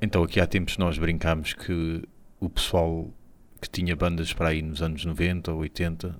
Então, aqui há tempos nós brincámos que o pessoal que tinha bandas para aí nos anos 90 ou 80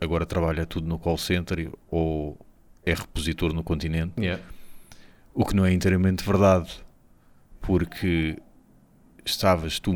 agora trabalha tudo no call center ou é repositor no continente. Yeah. O que não é inteiramente verdade, porque estavas tu,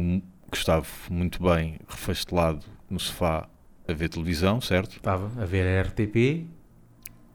Gustavo, muito bem refastelado no sofá a ver televisão, certo? Estava a ver a RTP E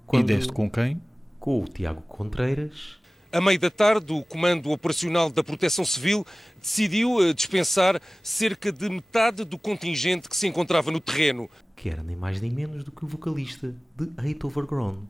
quando- deste com quem? com o Tiago Contreiras. A meio da tarde, o Comando Operacional da Proteção Civil decidiu eh, dispensar cerca de metade do contingente que se encontrava no terreno. que era nem mais nem menos do que o vocalista de Hate Overgrown.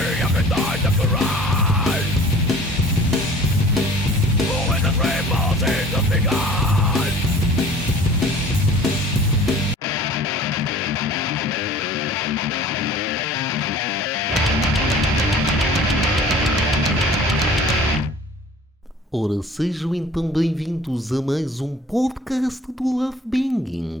Ora, sejam então bem-vindos a mais um podcast do Love Banging.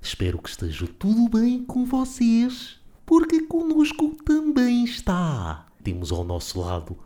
Espero que esteja tudo bem com vocês, porque connosco também está. Temos ao nosso lado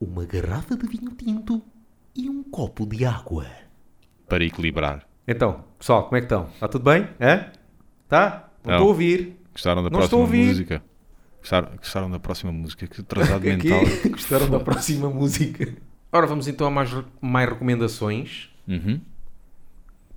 uma garrafa de vinho tinto e um copo de água. Para equilibrar. Então, pessoal, como é que estão? Está tudo bem? É? Tá? Não, Não. estou a ouvir. Gostaram da Não estou próxima a ouvir. música? Gostaram, gostaram da próxima música? Que atrasado mental. Gostaram da próxima música? Ora, vamos então a mais, mais recomendações. Uhum.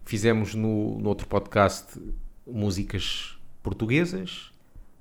Fizemos no, no outro podcast músicas portuguesas.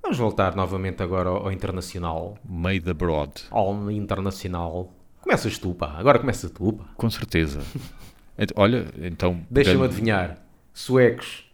Vamos voltar novamente agora ao, ao internacional. Made abroad. Ao internacional. Começas tu, pá. Agora começa tu, pá. Com certeza. Olha, então. Deixa-me adivinhar. Suecos.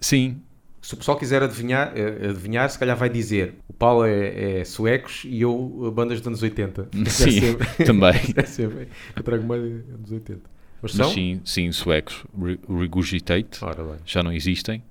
Sim, Se o pessoal quiser adivinhar, eh, adivinhar se calhar vai dizer o Paulo é, é suecos e eu eh, bandas dos anos 80. Sim, também. Eu trago mais anos 80. Mas mas sim, sim, suecos. Re- Regurgitate. Já não existem,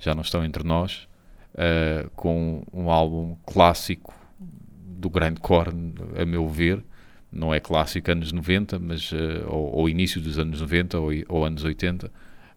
já não estão entre nós, uh, com um álbum clássico do grindcore, a meu ver, não é clássico anos 90, mas, uh, ou, ou início dos anos 90 ou, ou anos 80,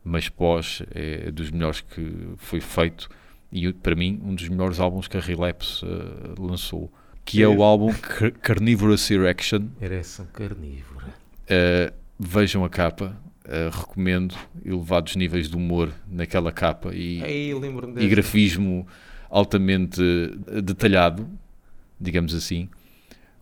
mas pós é dos melhores que foi feito e para mim um dos melhores álbuns que a Relapse uh, lançou, que é o álbum Car- Carnivorous Erection, Ereção carnívora. Uh, vejam a capa, uh, recomendo elevados níveis de humor naquela capa e, Ei, e grafismo altamente detalhado, digamos assim,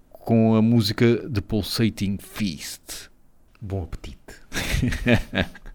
com a música The Pulsating Feast. Bom apetite.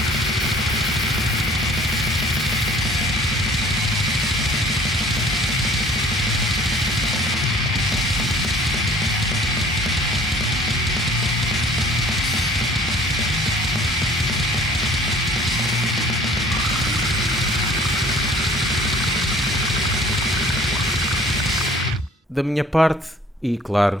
Da minha parte, e claro,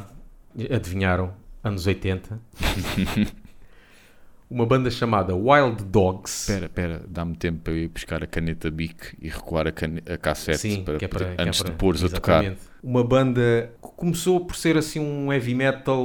adivinharam, anos 80, uma banda chamada Wild Dogs. Espera, espera, dá-me tempo para eu ir buscar a caneta Bic e recuar a, cane- a cassete Sim, para, é para, é antes para- de pôres a tocar. Uma banda que começou por ser assim um heavy metal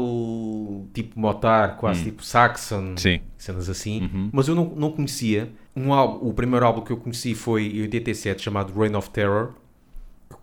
tipo Motar, quase tipo Saxon, Hum. Sim. cenas assim, Uhum. mas eu não, não conhecia. Um álbum, o primeiro álbum que eu conheci foi em 87, chamado Reign of Terror,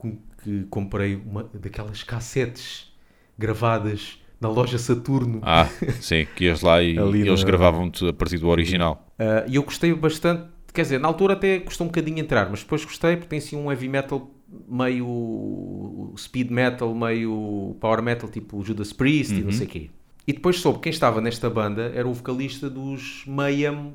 que, que comprei uma daquelas cassetes gravadas na loja Saturno. Ah, sim, que ias lá e eles na- gravavam-te a partir do original. Ah, E eu gostei bastante, quer dizer, na altura até custou um bocadinho entrar, mas depois gostei porque tem assim um heavy metal meio speed metal, meio power metal, tipo Judas Priest e não sei o quê. E depois soube quem estava nesta banda era o vocalista dos Mayhem,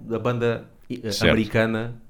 da banda eh, Certo. americana.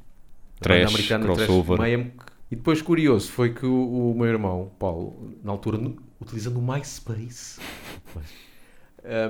Trash, banda americana Trash crossover. Mayhem. E depois curioso foi que o, o meu irmão, Paulo, na altura, no- utilizando o MySpace,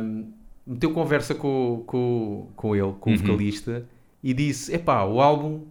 um, meteu conversa com, com, com ele, com o vocalista, e disse: Epá, o álbum,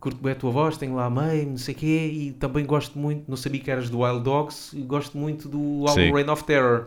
curto bem a tua voz, tenho lá meio, não sei o quê, e também gosto muito, não sabia que eras do Wild Dogs, e gosto muito do álbum Sim. Reign of Terror.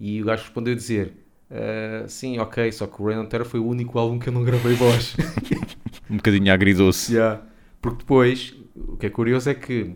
E o gajo respondeu a dizer: "Ah, Sim, ok, só que o Reign of Terror foi o único álbum que eu não gravei voz. Um bocadinho agridoce. Yeah. Porque depois, o que é curioso é que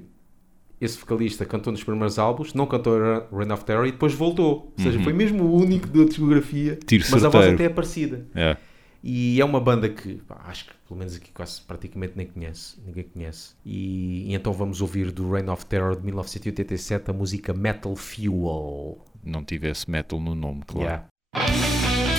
esse vocalista cantou nos primeiros álbuns, não cantou Ra- Reign of Terror e depois voltou. Ou seja, foi mesmo o único da discografia, Tiro mas a voz certeiro. até é parecida. É. E é uma banda que pá, acho que pelo menos aqui quase praticamente nem conhece, ninguém conhece. E, e então vamos ouvir do Reign of Terror de 1987 a música Metal Fuel. Não tivesse metal no nome, claro. Yeah.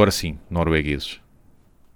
Agora sim, noruegueses.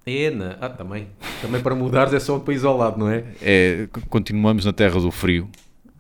É, na... ah, também. Também para mudares é só um país ao lado, não é? É, continuamos na terra do frio.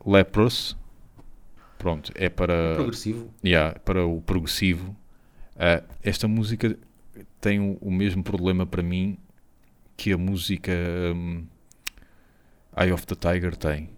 Lepros. Pronto, é para, Progressivo. yeah, para o progressivo. Ah, esta música tem o, o mesmo problema para mim que a música hum, Eye of the Tiger tem.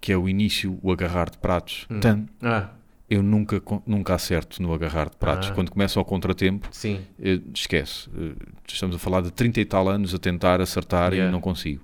Que é o início, o agarrar de pratos. Tan. Ah, Eu nunca, nunca acerto no agarrar de pratos. Ah. Quando começa ao contratempo, sim. eh, esquece. Eh, Estamos a falar de 30 e tal anos a tentar acertar Yeah. e não consigo.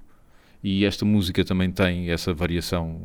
E esta música também tem essa variação,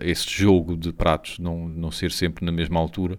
eh, esse jogo de pratos, não, não ser sempre na mesma altura,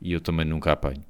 e eu também nunca apanho.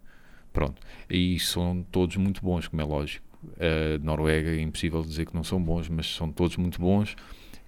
Pronto. E são todos muito bons, como é lógico. A Noruega é impossível dizer que não são bons, mas são todos muito bons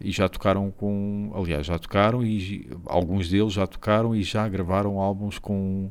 e já tocaram com. Aliás, já tocaram e alguns deles já tocaram e já gravaram álbuns com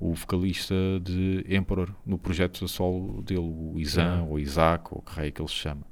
o vocalista de Emperor no projeto a solo dele, o Izan Ah. ou Isaac, ou que raio que ele se chama.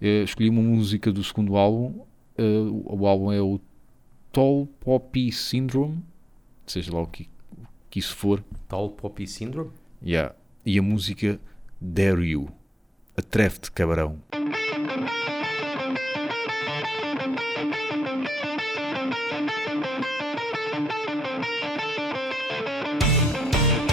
Eh, escolhi uma música do segundo álbum. eh, o o álbum é o Tall Poppy Syndrome, seja lá o que, o que isso for. Tal Poppy Syndrome. Yeah. E a música Dare You. Atreve-te, cabrão.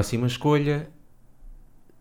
Próxima escolha,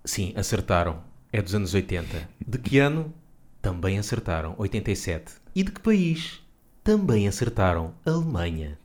sim, acertaram. É dos anos 80. De que ano? Também acertaram. 87. E de que país? Também acertaram. Alemanha.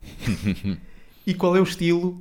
e qual é o estilo?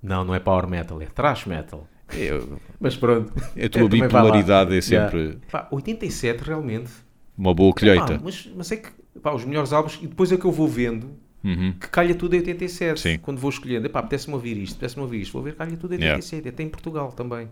Não, não é power metal, é thrash metal. Eu- Mas pronto. a tua lá. bipolaridade é sempre. Pá, 87 realmente. uma boa colheita. Pá, mas, mas é que pá, os melhores álbuns, e depois é que eu vou vendo Uhum. que calha tudo em 87. Sim. Quando vou escolhendo, epá, apetece-me ouvir isto, apetece-me ouvir isto, vou ver calha tudo em Yeah. 87. Até em Portugal também.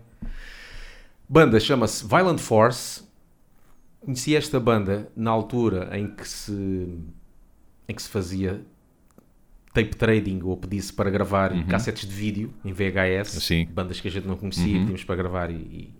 Banda chama-se Violent Force. Conheci esta banda na altura em que se, em que se fazia tape trading ou pedia-se para gravar cassetes de vídeo em VHS, Uhum. Sim. bandas que a gente não conhecia, Uhum. para gravar e, e,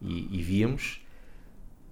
e- e víamos.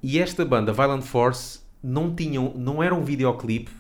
E esta banda, Violent Force, não, tinham, não era um videoclipe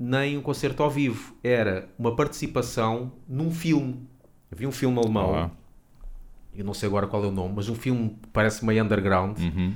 nem um concerto ao vivo. Era uma participação num filme. Havia um filme alemão, Ah. eu não sei agora qual é o nome, mas um filme que parece meio underground, Uhum.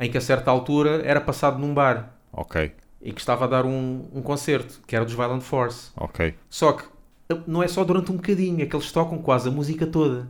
em que a certa altura era passado num bar Ok, e que estava a dar um, um concerto, que era dos Violent Force. ok. Só que eh, não é só durante um bocadinho, é que eles tocam quase a música toda.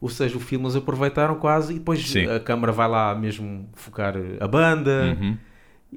Ou seja, o filme eles aproveitaram quase e depois Hum. Sim. a câmara vai lá mesmo focar a banda. Uhum.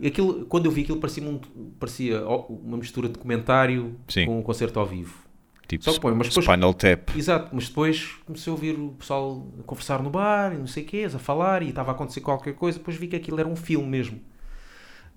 Aquilo, quando eu vi aquilo, parecia, muito, parecia uma mistura de comentário Sim. com um concerto ao vivo. Tipo Só que põe, mas depois- Spinal Tap. Exato, mas depois comecei a ouvir o pessoal a conversar no bar e não sei o quê, a falar e estava a acontecer qualquer coisa. Depois vi que aquilo era um filme mesmo.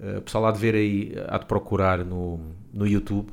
Eh, o pessoal há de ver aí, há de procurar no, no YouTube,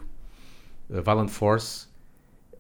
eh, Violent Force,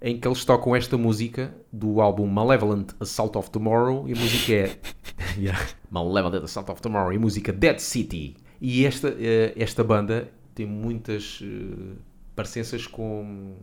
em que eles tocam esta música do álbum Malevolent Assault of Tomorrow e a música é Yeah. Malevolent Assault of Tomorrow e a música Dead City. E esta, eh, esta banda tem muitas eh, parecenças com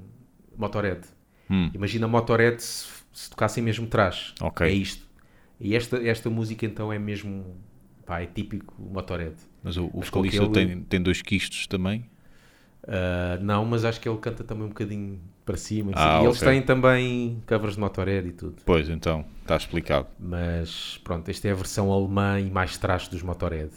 Motorhead. Hum. Imagina Motorhead se, se tocassem mesmo trás. Ok. É isto. E esta, esta música então é mesmo. Pá, é típico Motorhead. Mas o, o com vocalista aquele- tem, tem dois quistos também. Ah, não, mas acho que ele canta também um bocadinho para cima. Ah, e eles têm também covers de Motorhead e tudo. Pois, então, está explicado. Mas pronto, esta é a versão alemã e mais trash dos Motorhead.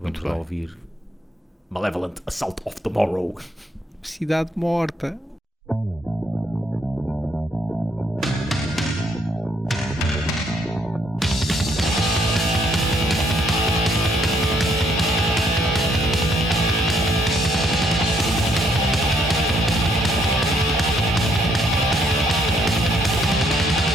Vamos Muito lá bem. ouvir Malevolent Assault of Tomorrow. Cidade morta.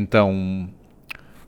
Então,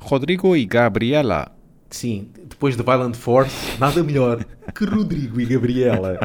Rodrigo e Gabriela. Sim, depois de Violent Force, nada melhor que Rodrigo e Gabriela.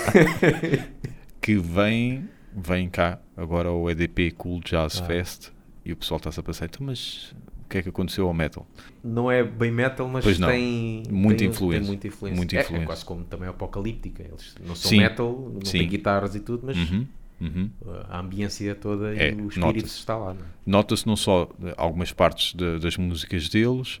que vem, vem cá agora ao EDP Cool Jazz Ah. Fest e o pessoal está-se a pensar, então, mas o que é que aconteceu ao metal? Não é bem metal, mas Pois não. tem, Muita tem, influência. tem muita influência. Muita É- É, influência. quase como também apocalíptica. Eles não são Sim. metal, não Sim. têm guitarras e tudo, mas Uhum, uhum. a ambiência toda É, e o espírito está lá. é? Nota-se não só eh, algumas partes de- das músicas deles,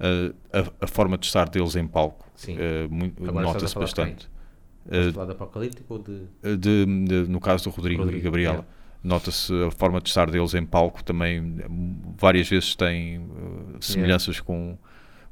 eh, a, a forma de estar deles em palco, Sim. eh, a nota-se de bastante. Eh, de apocalíptico ou de. de, de- no caso do Rodrigo, Rodrigo, e Gabriela, nota-se a forma de estar deles em palco também eh, várias vezes tem eh, semelhanças com,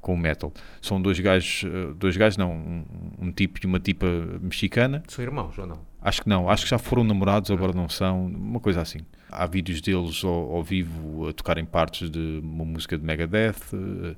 com o metal. São dois gajos, eh, dois gajos não, um, um tipo e uma tipa mexicana. São irmãos ou não? Acho que não, acho que já foram namorados, agora não são, uma coisa assim. Há vídeos deles ao, ao vivo a tocarem partes de uma música de Megadeth, eh,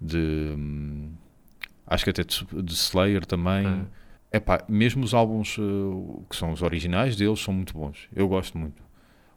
de hum, acho que até de, de Slayer também. Ah. Epá, mesmo os álbuns eh, que são os originais deles são muito bons. Eu gosto muito.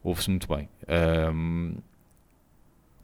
Ouve-se muito bem. Ahm,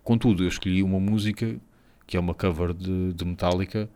contudo, eu escolhi uma música que é uma cover de, de Metallica,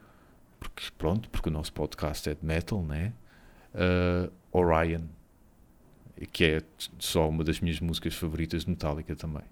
porque pronto, porque o nosso podcast é de metal, né? Ah, Orion, que é só uma das minhas músicas favoritas de Metallica também.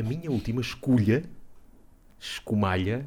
A minha última escolha. Escumalha.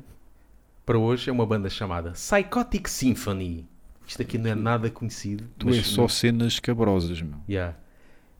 Para hoje é uma banda chamada Psychotic Symphony. Isto aqui não é nada conhecido. Tu mas- é só cenas cabrosas, meu. Yeah.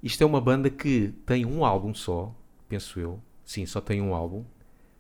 Isto é uma banda que tem um álbum só, penso eu. Sim, só tem um álbum.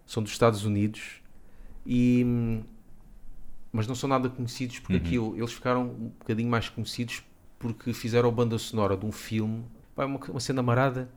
São dos Estados Unidos. E. Mas não são nada conhecidos porque aquilo. Eles ficaram um bocadinho mais conhecidos porque fizeram a banda sonora de um filme. Pá, uma, uma cena marada.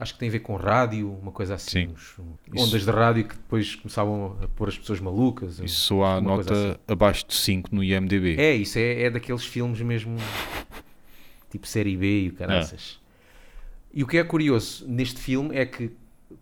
Acho que tem a ver com rádio, uma coisa assim. Isso- ondas de rádio que depois começavam a pôr as pessoas malucas. Isso só há nota assim. abaixo de 5 no IMDB. É, isso é, é daqueles filmes mesmo tipo série B e o caraças. E o que é curioso neste filme é que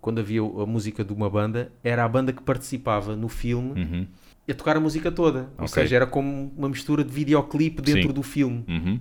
quando havia a música de uma banda, era a banda que participava no filme Uhum. a tocar a música toda. Ou Ok. seja, era como uma mistura de videoclipe dentro Sim. do filme. Uhum.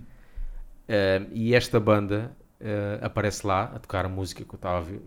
Uh, e esta banda uh, aparece lá a tocar a música que eu estava a ver,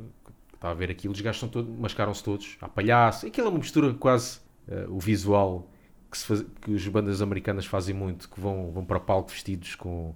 estava a ver aquilo. Os gajos são todos, mascaram-se todos a palhaço. Aquilo é uma mistura quase uh, o visual que, se faz- que as bandas americanas fazem muito, que vão, vão para palco vestidos com,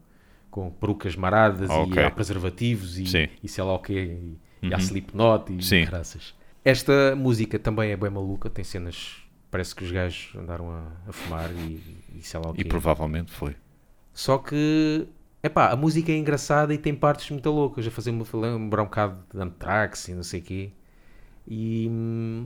com perucas maradas Ok. e há preservativos e, Sim. e sei lá o quê, e, e há Uhum. Slipknot e Sim. graças. Esta música também é bem maluca, tem cenas. Parece que os gajos andaram a, a fumar e, e sei lá o quê. E provavelmente foi. Só que, epá, a música é engraçada e tem partes muito loucas, a fazer-me lembrar um bocado de Anthrax e não sei o quê. E,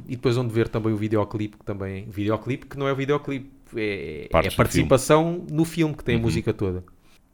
e depois onde ver também o videoclipe, que também, videoclipe que não é o videoclipe, é, é a participação no filme que tem a Uhum. música toda.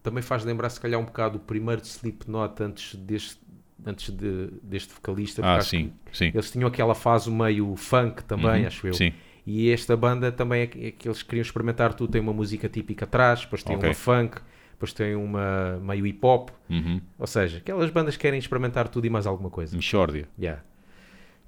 Também faz lembrar se calhar um bocado o primeiro Slipknot antes deste, antes de, deste vocalista. Ah, sim, sim. Eles tinham aquela fase meio funk também, Uhum, acho eu. Sim. E esta banda também é que, é que eles queriam experimentar tudo. Tem uma música típica atrás, depois tem Ok. uma funk, depois tem uma meio hip hop. Uhum. Ou seja, aquelas bandas querem experimentar tudo e mais alguma coisa. Michórdia. Yeah.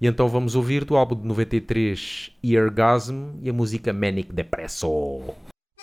E então vamos ouvir do álbum de 93 Eargasm e a música Manic Depresso.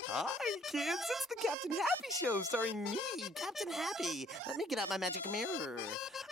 Hi, kids. It's the Captain Happy Show starring me, Captain Happy. Let me get out my magic mirror.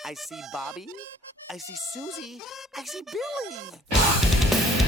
I see Bobby. I see Susie. I see Billy.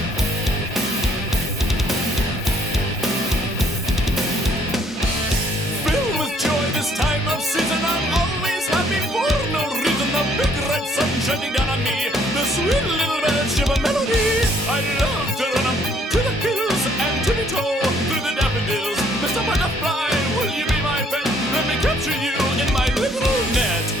Time of season, I'm always happy for no reason. The big red sun shining down on me, the sweet little birds give a melody. I love to run up to the hills and tippy toe through the daffodils. Mr. Butterfly, will you be my pet? Let me capture you in my little net.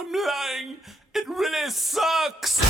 I'm lying. It really sucks.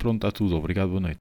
Pronto, está tudo. Obrigado, boa noite.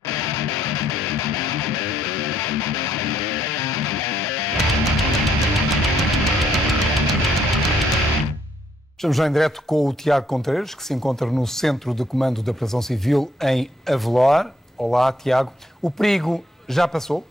Estamos já em direto com o Tiago Contreiras, que se encontra no Centro de Comando da Prisão Civil em Avelar. Olá, Tiago. O perigo já passou?